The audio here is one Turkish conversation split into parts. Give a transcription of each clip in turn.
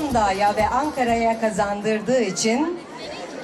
Altındağ'a ve Ankara'ya kazandırdığı için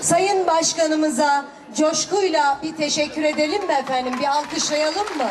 Sayın Başkanımıza coşkuyla bir teşekkür edelim mi efendim? Bir alkışlayalım mı?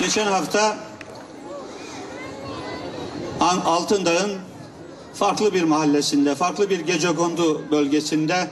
Geçen hafta Altındağ'ın farklı bir mahallesinde, farklı bir gecekondu bölgesinde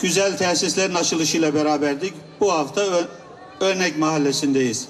güzel tesislerin açılışıyla beraberdik. Bu hafta Örnek Mahallesi'ndeyiz.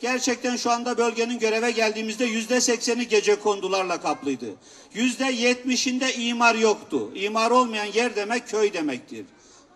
Gerçekten şu anda bölgenin göreve geldiğimizde yüzde sekseni gece kondularla kaplıydı. Yüzde yetmişinde imar yoktu. İmar olmayan yer demek köy demektir.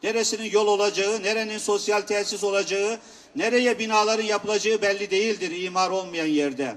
Neresinin yol olacağı, nerenin sosyal tesis olacağı, nereye binaların yapılacağı belli değildir imar olmayan yerde.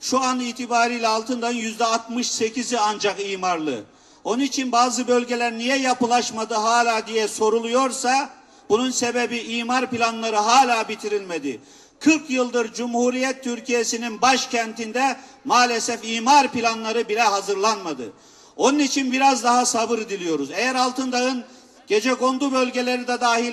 Şu an itibariyle altından yüzde 68'i ancak imarlı. Onun için bazı bölgeler niye yapılaşmadı hala diye soruluyorsa bunun sebebi imar planları hala bitirilmedi. 40 yıldır Cumhuriyet Türkiye'sinin başkentinde maalesef imar planları bile hazırlanmadı. Onun için biraz daha sabır diliyoruz. Eğer Altındağ'ın gecekondu bölgeleri de dahil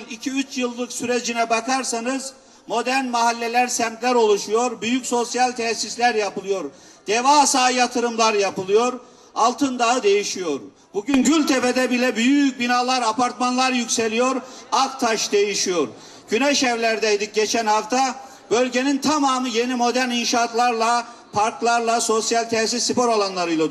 2-3 yıllık sürecine bakarsanız modern mahalleler, semtler oluşuyor. Büyük sosyal tesisler yapılıyor. Devasa yatırımlar yapılıyor. Altındağ değişiyor. Bugün Gültepe'de bile büyük binalar, apartmanlar yükseliyor. Aktaş değişiyor. Güneş evlerdeydik geçen hafta. Bölgenin tamamı yeni modern inşaatlarla, parklarla, sosyal tesis, spor alanlarıyla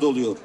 doluyor.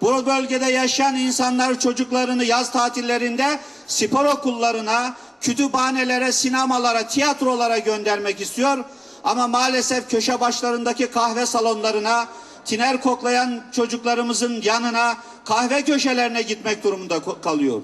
Bu bölgede yaşayan insanlar çocuklarını yaz tatillerinde spor okullarına, kütüphanelere, sinemalara, tiyatrolara göndermek istiyor. Ama maalesef köşe başlarındaki kahve salonlarına, tiner koklayan çocuklarımızın yanına, kahve köşelerine gitmek durumunda kalıyor.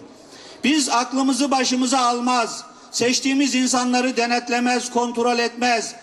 Biz aklımızı başımıza almaz, seçtiğimiz insanları denetlemez, kontrol etmez.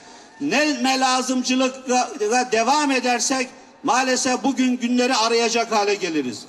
Ne lazımcılıkla devam edersek maalesef bugün günleri arayacak hale geliriz.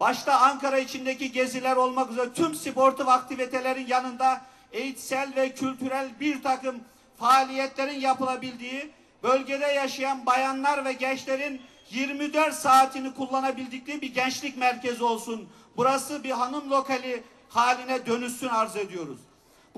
Başta Ankara içindeki geziler olmak üzere tüm sportif aktivitelerin yanında eğitsel ve kültürel bir takım faaliyetlerin yapılabildiği, bölgede yaşayan bayanlar ve gençlerin 24 saatini kullanabildikleri bir gençlik merkezi olsun. Burası bir hanım lokali haline dönüşsün arz ediyoruz.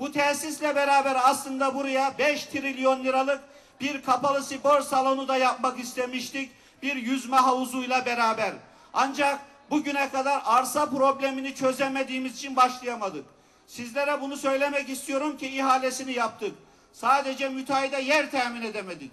Bu tesisle beraber aslında buraya 5 trilyon liralık bir kapalı spor salonu da yapmak istemiştik. Bir yüzme havuzuyla beraber. Ancak bugüne kadar arsa problemini çözemediğimiz için başlayamadık. Sizlere bunu söylemek istiyorum ki ihalesini yaptık. Sadece müteahhide yer temin edemedik.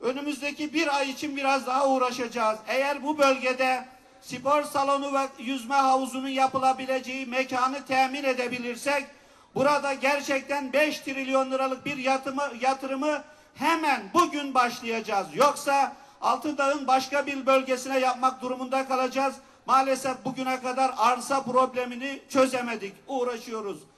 Önümüzdeki bir ay için biraz daha uğraşacağız. Eğer bu bölgede spor salonu ve yüzme havuzunun yapılabileceği mekanı temin edebilirsek burada gerçekten 5 trilyon liralık bir yatırımı, yatırımı hemen bugün başlayacağız. Yoksa Altındağ'ın başka bir bölgesine yapmak durumunda kalacağız. Maalesef bugüne kadar arsa problemini çözemedik. Uğraşıyoruz.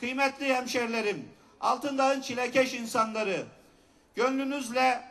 Kıymetli hemşerilerim, Altındağ'ın çilekeş insanları, gönlünüzle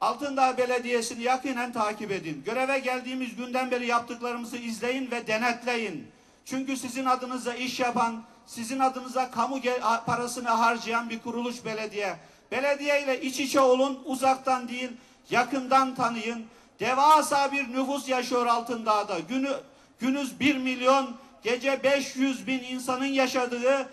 Altındağ Belediyesi'ni yakinen takip edin. Göreve geldiğimiz günden beri yaptıklarımızı izleyin ve denetleyin. Çünkü sizin adınıza iş yapan, sizin adınıza kamu parasını harcayan bir kuruluş belediye. Belediye ile iç içe olun, uzaktan değil, yakından tanıyın. Devasa bir nüfus yaşıyor Altındağ'da. Günü, günüz 1 milyon, gece 500 bin insanın yaşadığı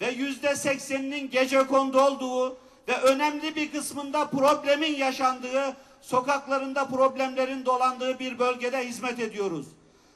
ve yüzde sekseninin gece kondu olduğu ve önemli bir kısmında problemin yaşandığı, sokaklarında problemlerin dolandığı bir bölgede hizmet ediyoruz.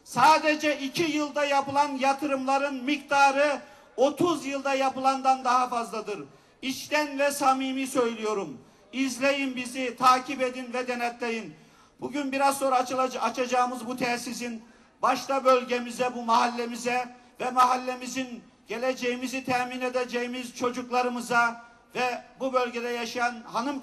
Sadece iki yılda yapılan yatırımların miktarı 30 yılda yapılandan daha fazladır. İçten ve samimi söylüyorum. İzleyin bizi, takip edin ve denetleyin. Bugün biraz sonra açılacak, açacağımız bu tesisin başta bölgemize, bu mahallemize ve mahallemizin geleceğimizi temin edeceğimiz çocuklarımıza ve bu bölgede yaşayan hanım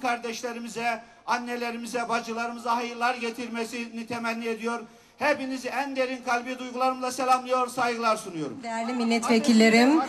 kardeşlerimize, annelerimize, bacılarımıza hayırlar getirmesini temenni ediyor. Hepinizi en derin kalbi duygularımla selamlıyor, saygılar sunuyorum. Değerli milletvekillerim,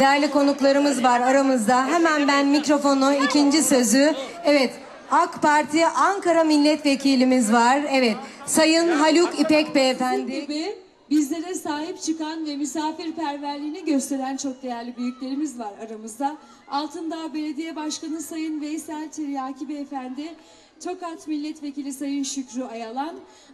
değerli konuklarımız var aramızda. Hemen ben mikrofonu, ikinci sözü. Evet, AK Parti Ankara milletvekilimiz var. Evet, Sayın Haluk İpek Beyefendi. gibi bizlere sahip çıkan ve misafirperverliğini gösteren çok değerli büyüklerimiz var aramızda. Altındağ Belediye Başkanı Sayın Veysel Tiryaki Beyefendi, Tokat Milletvekili Sayın Şükrü Ayalan,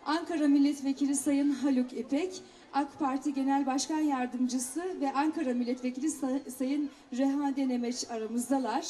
Ankara Milletvekili Sayın Haluk İpek, AK Parti Genel Başkan Yardımcısı ve Ankara Milletvekili Say- Sayın Reha Denemeç aramızdalar.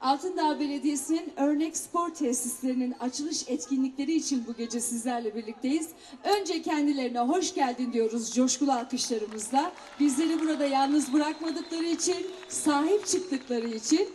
Altındağ Belediyesi'nin örnek spor tesislerinin açılış etkinlikleri için bu gece sizlerle birlikteyiz. Önce kendilerine hoş geldin diyoruz coşkulu alkışlarımızla. Bizleri burada yalnız bırakmadıkları için, sahip çıktıkları için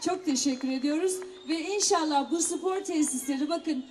çok teşekkür ediyoruz. Ve inşallah bu spor tesisleri bakın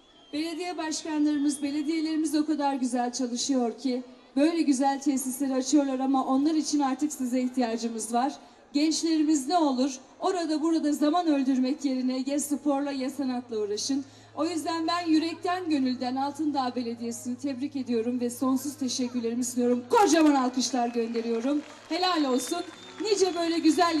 Belediye başkanlarımız, belediyelerimiz o kadar güzel çalışıyor ki böyle güzel tesisleri açıyorlar ama onlar için artık size ihtiyacımız var. Gençlerimiz ne olur? Orada burada zaman öldürmek yerine ya sporla ya sanatla uğraşın. O yüzden ben yürekten gönülden Altındağ Belediyesi'ni tebrik ediyorum ve sonsuz teşekkürlerimi sunuyorum. Kocaman alkışlar gönderiyorum. Helal olsun. Nice böyle güzel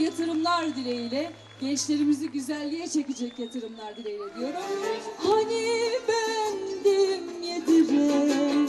yatırımlar dileğiyle gençlerimizi güzelliğe çekecek yatırımlar dileğiyle diyorum. Hani bendim yediren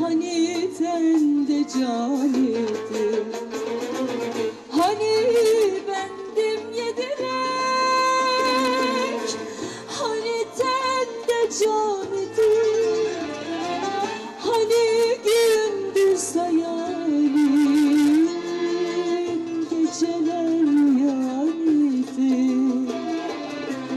Hani tende can yedim Hani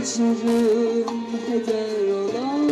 Acırım heder olan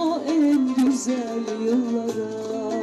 O en güzel yıllara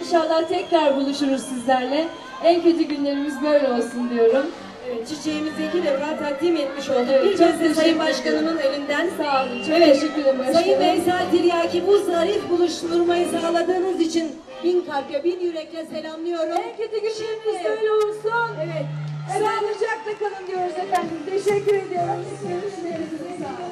İnşallah tekrar buluşuruz sizlerle. En kötü günlerimiz böyle olsun diyorum. Evet, çiçeğimizi iki defa takdim etmiş olduk. Evet, bir çok kez de teşekkür Sayın. Başkanımın elinden. Sağ olun. Çok Evet, teşekkür ederim başkanım. Sayın Veysel Tiryaki bu zarif buluşturmayı sağladığınız için bin kalple, bin yürekle selamlıyorum. En kötü günlerimiz Şimdi- böyle olsun. Evet. Sağlıcakla kalın diyoruz efendim. Teşekkür ediyoruz. Görüşmek üzere. Sağ.